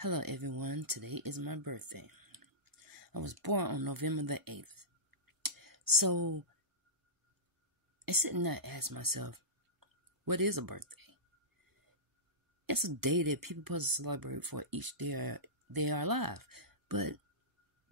Hello, everyone. Today is my birthday. I was born on November the 8th. So, I sit and I ask myself, what is a birthday? It's a day that people supposed to celebrate for each day they are alive. But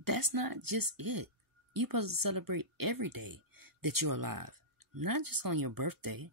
that's not just it. You're supposed to celebrate every day that you're alive, not just on your birthday.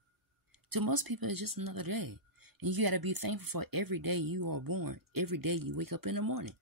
To most people, it's just another day. And you got to be thankful for every day you are born, every day you wake up in the morning.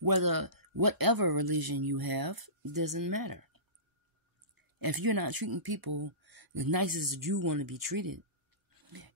Whether, whatever religion you have, doesn't matter. If you're not treating people as nice as you want to be treated,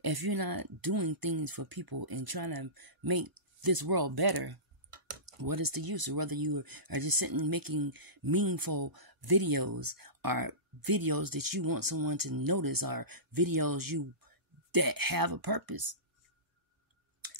if you're not doing things for people and trying to make this world better, what is the use? Whether you are just sitting making meaningful videos or videos that you want someone to notice or videos you that have a purpose.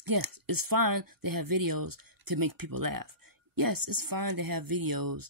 Yes, it's fine to have videos to make people laugh. Yes, it's fine to have videos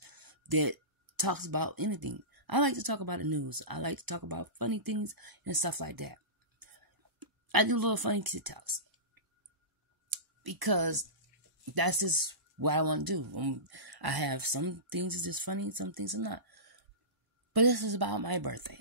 that talks about anything. I like to talk about the news. I like to talk about funny things and stuff like that. I do little funny TikToks because that's just what I want to do. Um, I have some things that's just funny, some things are not. But this is about my birthday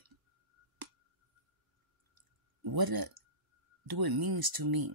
what do it means to me.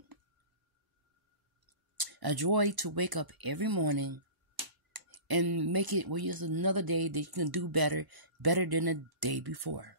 A joy to wake up every morning and make it well it's another day that you can do better, better than the day before.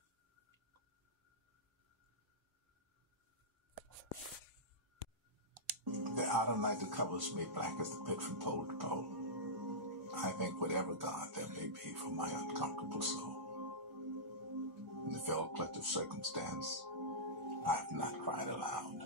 The outer night that covers me black as the pit from pole to pole. I think whatever God there may be for my uncomfortable soul. In the fell collective circumstance, I have not cried aloud.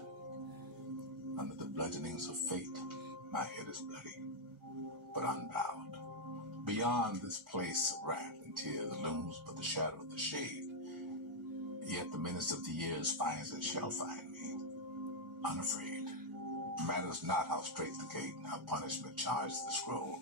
Under the bludgeonings of fate, my head is bloody, but unbowed. Beyond this place of wrath and tears looms but the shadow of the shade. Yet the menace of the years finds and shall find me, unafraid. Matters not how straight the gate, how punishment charges the scroll.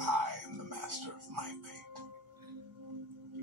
I am the master of my fate.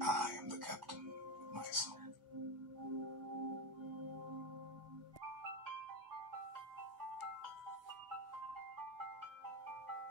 I am the captain of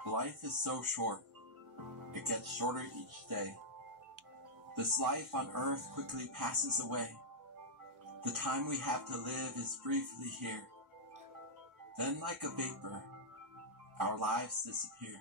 Life is so short. It gets shorter each day. This life on earth quickly passes away. The time we have to live is briefly here. Then like a vapor, our lives disappear.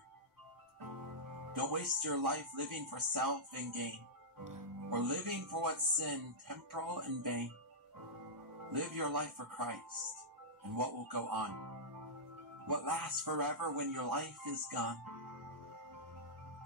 Don't waste your life living for self and gain, or living for what's sin, temporal and vain. Live your life for Christ, and what will go on what lasts forever when your life is gone.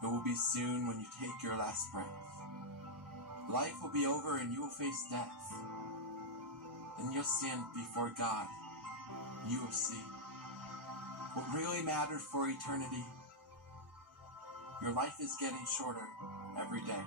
It will be soon when you take your last breath. Life will be over and you will face death. Then you'll stand before God. You will see what really mattered for eternity. Your life is getting shorter every day.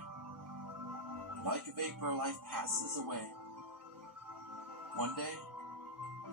Like a vapor, life passes away. One day,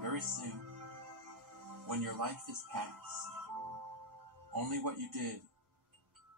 very soon, when your life is past. Only what you did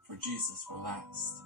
for Jesus will last.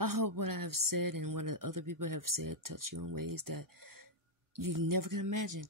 I hope what I have said and what other people have said touch you in ways that you never can imagine.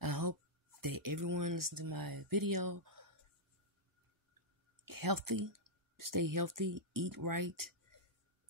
I hope that everyone listen to my video healthy, stay healthy, eat right,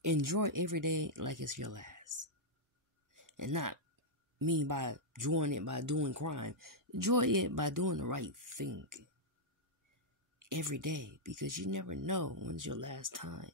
enjoy every day like it's your last and not mean by enjoying it by doing crime. Enjoy it by doing the right thing every day because you never know when's your last time,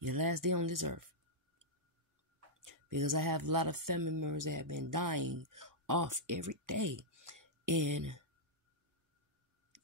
your last day on this earth. Because I have a lot of family members that have been dying off every day. And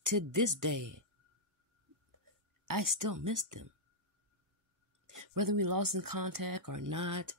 to this day, I still miss them. Whether we lost in contact or not,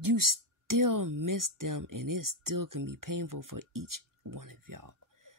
you still miss them and it still can be painful for each one of y'all.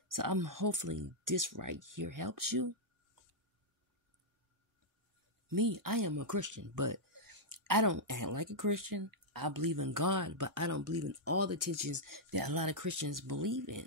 So I'm hopefully this right here helps you. Me, I am a Christian, but I don't act like a Christian. I believe in God, but I don't believe in all the teachings that a lot of Christians believe in.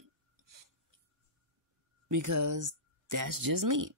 Because that's just me.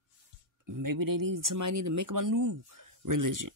Maybe they need somebody to make up a new religion.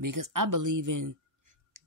Because I believe in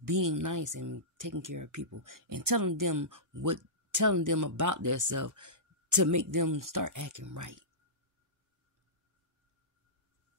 being nice and taking care of people and telling them what telling them about themselves to make them start acting right.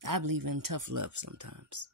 I believe in tough love sometimes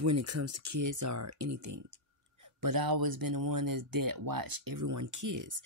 when it comes to kids or anything. But I always been the one that, watch everyone kids.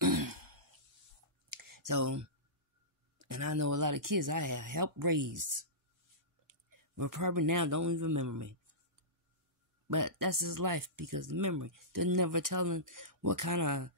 so, and I know a lot of kids I have helped raise. But probably now don't even remember me. But that's his life because the memory. They're never telling what kind of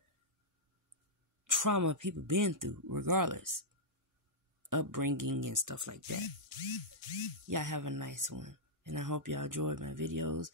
trauma people been through, regardless. Upbringing and stuff like that. Y'all have a nice one. And I hope y'all enjoyed my videos.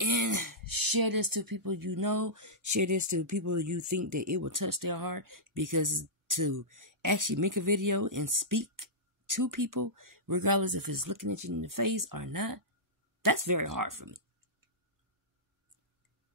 And share this to people you know. Share this to people you think that it will touch their heart. Because to actually make a video and speak to people, regardless if it's looking at you in the face or not, that's very hard for me.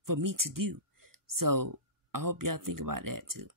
For me to do. So I hope y'all think about that too.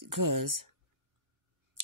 Because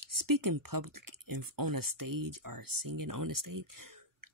speaking public and on a stage or singing on a stage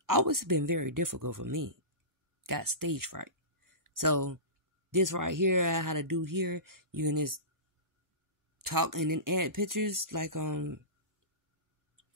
always been very difficult for me. Got stage fright. So this right here, had to do here, you can just talk and then add pictures like um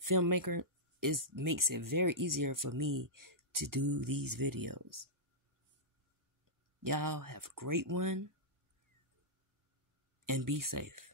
filmmaker is makes it very easier for me to do these videos. Y'all have a great one and be safe.